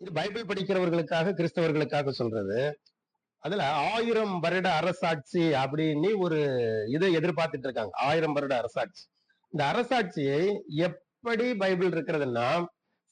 இது பைபிள் படிக்கிறவர்களுக்காக கிறிஸ்தவர்களுக்காக சொல்றது. அதுல ஆயிரம் வருட அரசாட்சி அப்படின்னு ஒரு இதை எதிர்பார்த்துட்டு இருக்காங்க. ஆயிரம் வருட அரசாட்சி. இந்த அரசாட்சியை எப்படி பைபிள் இருக்கிறதுன்னா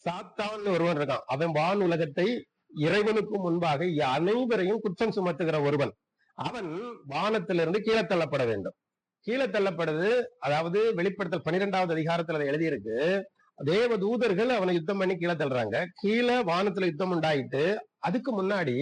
சாத்தான் ஒருவன் இருக்கான். அவன் வான் உலகத்தை இறைவனுக்கு முன்பாக அனைவரையும் குற்றம் சுமத்துகிற ஒருவன். அவன் வானத்திலிருந்து கீழே தள்ளப்பட வேண்டும். கீழே தள்ளப்படுது அதாவது வெளிப்படுத்தல் பன்னிரெண்டாவது அதிகாரத்துல அதை எழுதியிருக்கு. தேவ தூதர்கள் அவனை யுத்தம் பண்ணி கீழே தள்ளுறாங்க. கீழே வானத்துல யுத்தம் உண்டாயிட்டு அதுக்கு முன்னாடி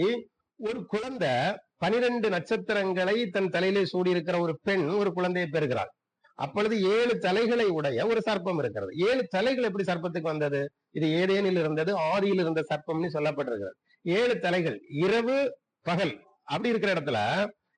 ஒரு குழந்தை பனிரெண்டு நட்சத்திரங்களை தன் தலையிலே சூடி இருக்கிற ஒரு பெண் ஒரு குழந்தையை பெறுகிறாள். அப்பொழுது ஏழு தலைகளை உடைய ஒரு சர்ப்பம் இருக்கிறது. ஏழு தலைகள் எப்படி சர்ப்பத்துக்கு வந்தது? இது ஏதேனில் இருந்தது ஆதியில் இருந்த சர்ப்பம்னு சொல்லப்பட்டிருக்கிறது. ஏழு தலைகள் இரவு பகல் அப்படி இருக்கிற இடத்துல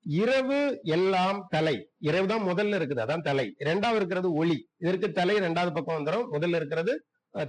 இரவு எல்லாம் தலை. இரவு தான் முதல்ல இருக்குது அதான் தலை. இரண்டாவது இருக்கிறது ஒளி. இதற்கு தலை இரண்டாவது பக்கம் வந்துடும் முதல்ல இருக்கிறது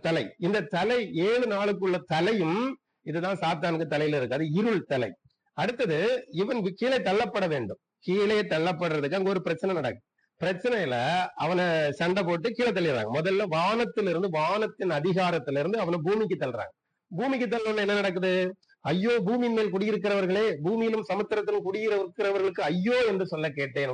தலை. இந்த தலை ஏழு நாளுக்குள்ள தலையும் இதுதான் சாத்தானுக்கு தலையில இருக்காது இருள் தலை. அடுத்தது இவன் கீழே தள்ளப்பட வேண்டும். கீழே தள்ளப்படுறதுக்கு அங்க ஒரு பிரச்சனை நடக்குது பிரச்சனையில அவனை சண்டை போட்டு கீழே தள்ளிடுறாங்க. முதல்ல வானத்திலிருந்து வானத்தின் அதிகாரத்துல இருந்து அவனை பூமிக்கு தள்ளுறாங்க. பூமிக்கு தள்ளணும்னு என்ன நடக்குது? ஐயோ பூமியின் மேல் குடியிருக்கிறவர்களே பூமியிலும் சமுத்திரத்திலும் குடியிருக்கிறவர்களுக்கு ஐயோ என்று சொல்ல கேட்டேன்.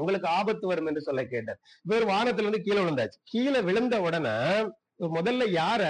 உங்களுக்கு ஆபத்து வரும் என்று சொல்ல கேட்டேன். இவர் வானத்திலிருந்து கீழே விழுந்தாச்சு. கீழே விழுந்த உடனே முதல்ல யார?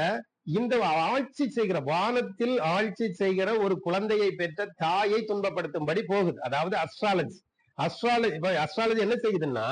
இந்த ஆட்சி செய்கிற வானத்தில் ஆட்சி செய்கிற ஒரு குழந்தையை பெற்ற தாயை துன்பப்படுத்தும்படி போகுது. அதாவது அஸ்ட்ராலஜி அஸ்ட்ராலஜி இப்ப அஸ்ட்ராலஜி என்ன செய்யுதுன்னா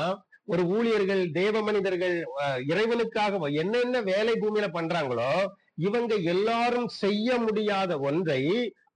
ஒரு ஊழியர்கள் தேவ மனிதர்கள் அஹ், இறைவனுக்காக என்னென்ன வேலை பூமியில பண்றாங்களோ இவங்க எல்லாரும் செய்ய முடியாத ஒன்றை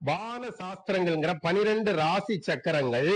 வான சாஸ்திரங்கள்ங்கிற பனிரெண்டு ராசி சக்கரங்கள்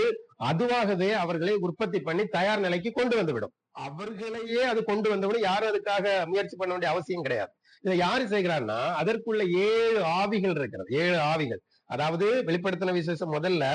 அதுவாகவே அவர்களை உற்பத்தி பண்ணி தயார் நிலைக்கு கொண்டு வந்து விடும் அவர்களையே அது கொண்டு வந்தவுடன் யாரும் அதுக்காக முயற்சி பண்ண வேண்டிய அவசியம் கிடையாது. இதை யாரு செய்கிறான்னா அதற்குள்ள ஏழு ஆவிகள் இருக்கிறது. ஏழு ஆவிகள். அதாவது வெளிப்படுத்தின விசேஷம் முதல்ல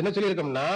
என்ன சொல்லியிருக்கோம்னா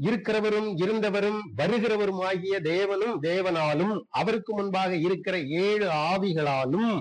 இருக்கிறவரும் இருந்தவரும் வருகிறவரும் ஆகிய தேவனும் தேவனாலும் அவருக்கு முன்பாக இருக்கிற ஏழு ஆவிகளாலும்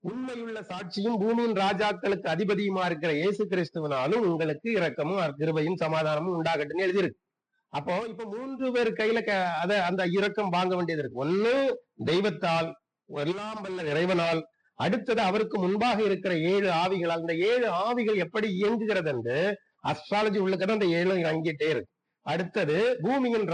உண்மையுள்ள சாட்சியும் பூமியின் ராஜாக்களுக்கு அதிபதியுமா இருக்கிற இயேசு கிறிஸ்துவனாலும் உங்களுக்கு இரக்கமும் கிருபையும் சமாதானமும் உண்டாகட்டும்னு எழுதியிருக்கு. அப்போ இப்ப மூன்று பேர் கையில க- அத அந்த இரக்கம் வாங்க வேண்டியது இருக்கு. ஒண்ணு தெய்வத்தால் எல்லாம் வல்ல இறைவனால் அடுத்தது அவருக்கு முன்பாக இருக்கிற ஏழு ஆவிகளால். இந்த ஏழு ஆவிகள் எப்படி இயங்குகிறது என்று அஸ்ட்ராலஜி உள்ளுக்கு அந்த ஏழு அங்கிட்டே இருக்கு. அடுத்தது பூமியின்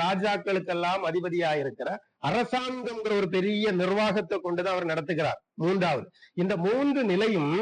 ராஜாக்களுக்கெல்லாம் அதிபதியா இருக்கிற அரசாங்கம்ங்கிற ஒரு பெரிய நிர்வாகத்தை கொண்டுதான் அவர் நடத்துகிறார். மூன்றாவது இந்த மூன்று நிலையும்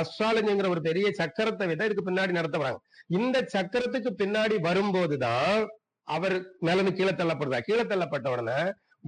அஸ்ட்ராலஜிங்கிற ஒரு பெரிய சக்கரத்தை விட இதுக்கு பின்னாடி நடத்துறாங்க இந்த சக்கரத்துக்கு பின்னாடி வரும்போதுதான் அவர் நிலைமை கீழே தள்ளப்படுதா கீழே தள்ளப்பட்ட உடனே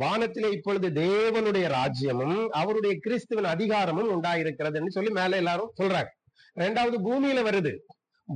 வானத்திலே இப்பொழுது தேவனுடைய ராஜ்யமும் அவருடைய கிறிஸ்துவின் அதிகாரமும் உண்டாயிருக்கிறதுன்னு சொல்லி மேல எல்லாரும் சொல்றாங்க. ரெண்டாவது பூமியில வருது.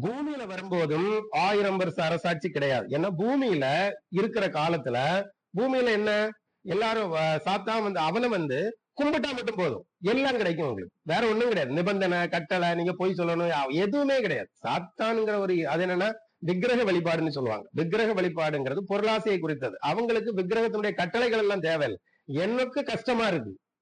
பூமியில வரும்போதும் ஆயிரம் வருஷ அரசாட்சி கிடையாது. ஏன்னா பூமியில இருக்கிற காலத்துல பூமியில என்ன? எல்லாரும் சாப்பிட்டா வந்து அவனை வந்து கும்பிட்டா மட்டும் போதும். எல்லாம் கிடைக்கும் உங்களுக்கு. வேற ஒண்ணும் கிடையாது. நிபந்தனை கட்டளை நீங்க போய் சொல்லணும். எதுவுமே கிடையாது. சாத்தானுங்கிற ஒரு அது என்னன்னா விக்கிரக வழிபாடுன்னு சொல்லுவாங்க. விக்கிரக வழிபாடுங்கிறது பொருளாசையை குறித்தது. அவங்களுக்கு விக்கிரகத்தினுடைய கட்டளைகள் எல்லாம் தேவையில்லை. எனக்கு கஷ்டமா இருக்கு.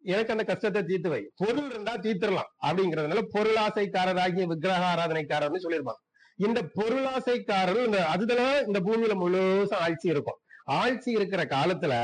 எனக்கு அந்த கஷ்டத்தை தீர்த்து வை. பொருள் இருந்தா தீர்த்திடலாம். அப்படிங்கறதுனால பொருளாசைக்காரராகிய விக்கிரக ஆராதனைக்காரர்னு சொல்லியிருப்பாங்க. இந்த பொருளாசைக்காரர் இந்த அதுதான் இந்த பூமியில முழுசும் ஆட்சி இருக்கும். ஆட்சி இருக்கிற காலத்துல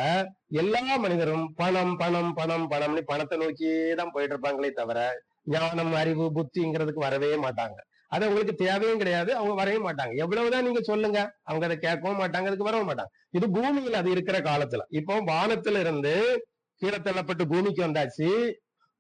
எல்லா மனிதரும் பணம் பணம் பணம் பணம்னு பணத்தை நோக்கியே தான் போயிட்டு இருப்பாங்களே தவிர ஞானம் அறிவு புத்திங்கிறதுக்கு வரவே மாட்டாங்க. அது அவங்களுக்கு தேவையும் கிடையாது. அவங்க வரவே மாட்டாங்க. எவ்வளவுதான் நீங்க சொல்லுங்க அவங்க அதை கேட்கவும் மாட்டாங்க அதுக்கு வரவும் மாட்டாங்க. இது பூமியில அது இருக்கிற காலத்துல. இப்போ வானத்துல இருந்து கீழே தள்ளப்பட்டு பூமிக்கு வந்தாச்சு.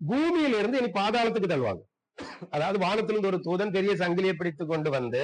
பூமியில இருந்து இனி பாதாளத்துக்கு தள்ளுவாங்க. அதாவது வானத்திலிருந்து ஒரு தூதன் பெரிய சங்கிலியை பிடித்து கொண்டு வந்து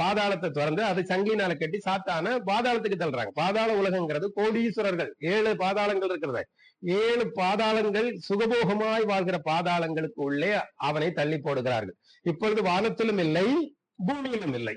பாதாளத்தை திறந்து அதை சங்கிலினால கட்டி சாத்தான பாதாளத்துக்கு தள்ளுறாங்க. பாதாள உலகங்கிறது கோடீஸ்வரர்கள். ஏழு பாதாளங்கள் இருக்கிறது. ஏழு பாதாளங்கள் சுகபோகமாய் வாழ்கிற பாதாளங்களுக்கு உள்ளே அவனை தள்ளி போடுகிறார்கள். இப்பொழுது வானத்திலும் இல்லை பூமியிலும் இல்லை.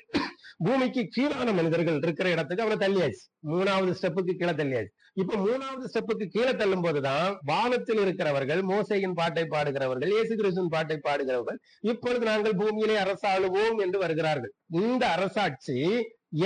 பூமிக்கு கீழான மனிதர்கள் இருக்கிற இடத்துக்கு அவரை தள்ளியாச்சு. மூணாவது ஸ்டெப்புக்கு கீழே தள்ளியாச்சு. இப்ப மூணாவது ஸ்டெப்புக்கு கீழே தள்ளும் போதுதான் வானத்தில் இருக்கிறவர்கள் மோசையின் பாட்டை பாடுகிறவர்கள் இயேசு கிறிஸ்துவின் பாட்டை பாடுகிறவர்கள் இப்பொழுது நாங்கள் பூமியிலே அரசாளுவோம் என்று வருகிறார்கள். இந்த அரசாட்சி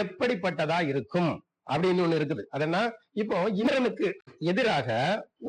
எப்படிப்பட்டதா இருக்கும்? அப்படின்னு ஒண்ணு இருக்குது. அதனா இப்போ இந்திரனுக்கு எதிராக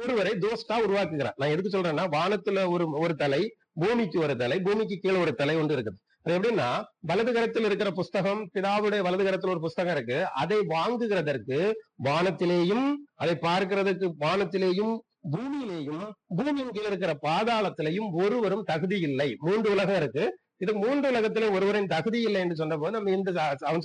ஒருவரை தோஸ்டா உருவாக்குகிறார் நான் எதுக்கு சொல்றேன்னா வானத்துல ஒரு ஒரு தலை பூமிக்கு ஒரு தலை பூமிக்கு கீழே ஒரு தலை ஒன்று இருக்குது. அது எப்படின்னா வலது கரத்தில் இருக்கிற புஸ்தகம் பிதாவுடைய வலது கரத்தில் ஒரு புஸ்தகம் இருக்கு. அதை வாங்குகிறதற்கு வானத்திலேயும் அதை பார்க்கிறதுக்கு வானத்திலேயும் பூமியிலேயும் பூமியின் கீழ இருக்கிற பாதாளத்திலையும் ஒருவரும் தகுதி இல்லை. மூன்று உலகம் இருக்கு. இது மூன்று உலகத்திலே ஒருவரின் தகுதி இல்லை என்று சொன்னபோது நம்ம இந்த அவன்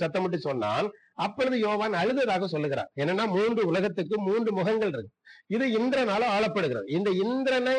சத்தமிட்டு சொன்னான். அப்பொழுது யோவான் அழுததாக சொல்லுகிறார். என்னன்னா மூன்று உலகத்துக்கு மூன்று முகங்கள் இருக்கு. இது இந்திரனால ஆளப்படுகிறது. இந்த இந்திரனை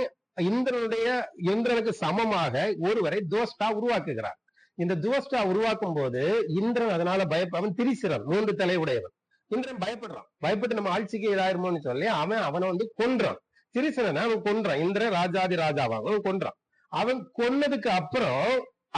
இந்திரனுடைய இந்திரனுக்கு சமமாக ஒருவரை தோஸ்டா உருவாக்குகிறார். இந்த துவஸ்டா உருவாக்கும் போது இந்திரன் அதனால பயப்ப அவன் திரிசிறன் மூன்று தலை உடையவன். இந்திரன் பயப்படுறான். பயப்பட்டு நம்ம ஆட்சிக்கு இதாயிருமோன்னு சொல்லி அவன் அவனை வந்து கொன்றான். திரிசிறனை அவன் கொன்றான். இந்திரன் ராஜாதி ராஜாவாக அவன் கொன்றான். அவன் கொன்னதுக்கு அப்புறம்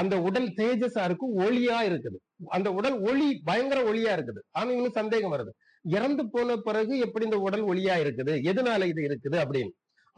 அந்த உடல் தேஜஸா இருக்கு ஒளியா இருக்குது. அந்த உடல் ஒளி பயங்கர ஒளியா இருக்குது. ஆனா இன்னும் சந்தேகம் வருது. இறந்து போன பிறகு எப்படி இந்த உடல் ஒளியா இருக்குது? எதனால இது இருக்குது அப்படின்னு.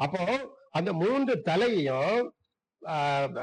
அப்போ அந்த மூன்று தலையையும்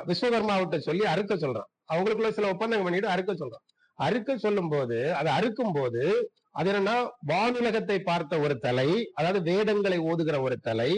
விஸ்வகர்மாவிட்ட சொல்லி அறுக்க சொல்றான். அவங்களுக்குள்ள சில ஒப்பந்தங்கள் பண்ணிட்டு அறுக்க சொல்றான் அறுக்க சொல்லும் போது அதை அறுக்கும் போது அது என்னன்னா வானுலகத்தை பார்த்த ஒரு தலை அதாவது வேதங்களை ஓதுகிற ஒரு தலை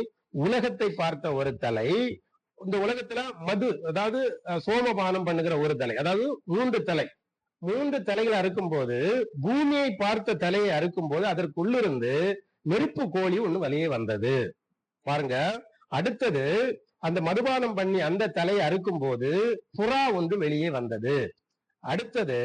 உலகத்தை பார்த்த ஒரு தலை இந்த உலகத்துல மது அதாவது சோமபானம் பண்ணுகிற ஒரு தலை அதாவது மூன்று தலை. மூன்று தலைகளை அறுக்கும் போது பூமியை பார்த்த தலையை அறுக்கும் போது அதற்குள்ளிருந்து நெருப்பு கோழி ஒண்ணு வெளியே வந்தது. பாருங்க அடுத்தது அந்த மதுபானம் பண்ணி அந்த தலையை அறுக்கும் போது புறா ஒன்று வெளியே வந்தது. அடுத்தது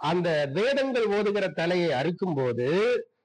அந்த வேதங்கள் ஓதுகிற தலையை அறுக்கும் போது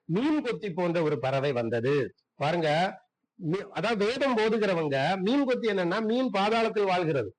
மீன் கொத்தி போன்ற ஒரு பறவை வந்தது. பாருங்க மீ- அதாவது வேதம் போதுகிறவங்க மீன் கொத்தி என்னன்னா மீன் பாதாளத்தில் வாழ்கிறது.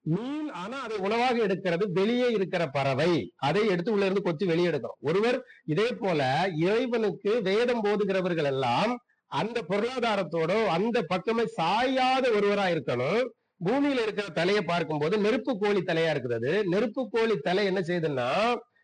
மீன் ஆனா அதை உணவாக எடுக்கிறது வெளியே இருக்கிற பறவை. அதை எடுத்து உள்ள இருந்து கொத்தி வெளியே எடுக்கிறோம் ஒருவர் இதே போல இறைவனுக்கு வேதம் போதுகிறவர்கள் எல்லாம் அந்த பொருளாதாரத்தோட அந்த பக்கமே சாயாத ஒருவரா இருக்கணும். பூமியில இருக்கிற தலையை பார்க்கும்போது நெருப்பு கோழி தலையா இருக்கிறது நெருப்பு கோழி தலை என்ன செய்யுதுன்னா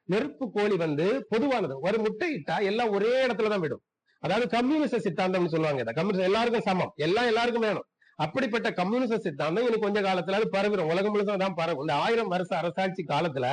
நெருப்பு கோழி வந்து பொதுவானது. ஒரு முட்டை இட்டா எல்லாம் ஒரே இடத்துலதான் விடும். அதாவது கம்யூனிச சித்தாந்தம்னு சொல்லுவாங்க கம்யூனிஸ்ட் எல்லாருக்கும் சமம். எல்லாம் எல்லாருக்கும் வேணும். அப்படிப்பட்ட கம்யூனிச சித்தாந்தம் இன்னும் கொஞ்ச காலத்துல அது பரவிடும் உலகம் முழுசும் தான் பரவும். இந்த ஆயிரம் வருஷ அரசாட்சி காலத்துல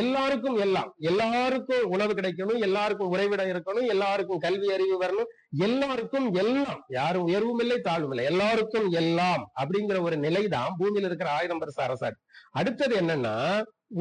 எல்லாருக்கும் எல்லாம் எல்லாருக்கும் உணவு கிடைக்கணும் எல்லாருக்கும் உறைவிடம் இருக்கணும் எல்லாருக்கும் கல்வி அறிவு வரணும் எல்லாருக்கும் எல்லாம் யாரும் உயர்வும் இல்லை தாழ்வும் இல்லை எல்லாருக்கும் எல்லாம் அப்படிங்கிற ஒரு நிலைதான் பூமியில இருக்கிற ஆயிரம் வருஷ அரசாட்சி. அடுத்தது என்னன்னா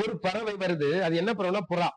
ஒரு பறவை வருது. அது என்ன பறவைனா புறா.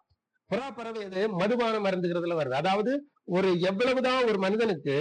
புறா பறவை மதுபானம் மருந்துகிறதுல வருது. அதாவது ஒரு எவ்வளவுதான் ஒரு மனிதனுக்கு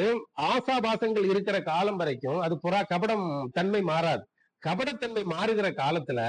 ஆசாபாசங்கள் இருக்கிற காலம் வரைக்கும் அது புறா கபடம் தன்மை மாறாது. கபடத்தன்மை மாறுகிற காலத்துல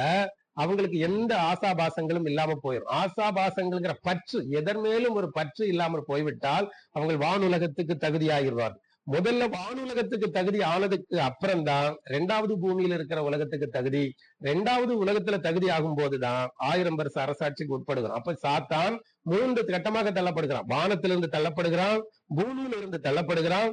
அவங்களுக்கு எந்த ஆசாபாசங்களும் இல்லாம போயிடும் ஆசாபாசங்கள்ங்கிற பற்று எதன் மேலும் ஒரு பற்று இல்லாமல் போய்விட்டால் அவங்க வானுலகத்துக்கு தகுதியாகிடுவார்கள். முதல்ல வானுலகத்துக்கு தகுதி ஆனதுக்கு அப்புறம்தான் ரெண்டாவது பூமியில இருக்கிற உலகத்துக்கு தகுதி ரெண்டாவது உலகத்துல தகுதி ஆகும் போதுதான் ஆயிரம் வருஷ அரசாட்சிக்கு உட்படுகிறோம் அப்ப சாத்தான் மூன்று கட்டமாக தள்ளப்படுகிறான். வானத்திலிருந்து தள்ளப்படுகிறான் பூமியில இருந்து தள்ளப்படுகிறான்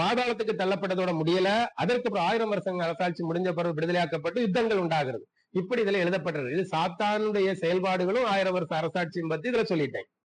பாதாளத்துக்கு தள்ளப்பட்டதோட முடியல. அதற்கு அப்புறம் ஆயிரம் வருஷங்கள் அரசாட்சி முடிஞ்ச பிறகு விடுதலையாக்கப்பட்டு யுத்தங்கள் உண்டாகிறது. இப்படி இதுல எழுதப்பட்டது இது சாத்தானுடைய செயல்பாடுகளும் ஆயிரம் வருஷ அரசாட்சியும் பத்தி இதுல சொல்லிட்டேன்.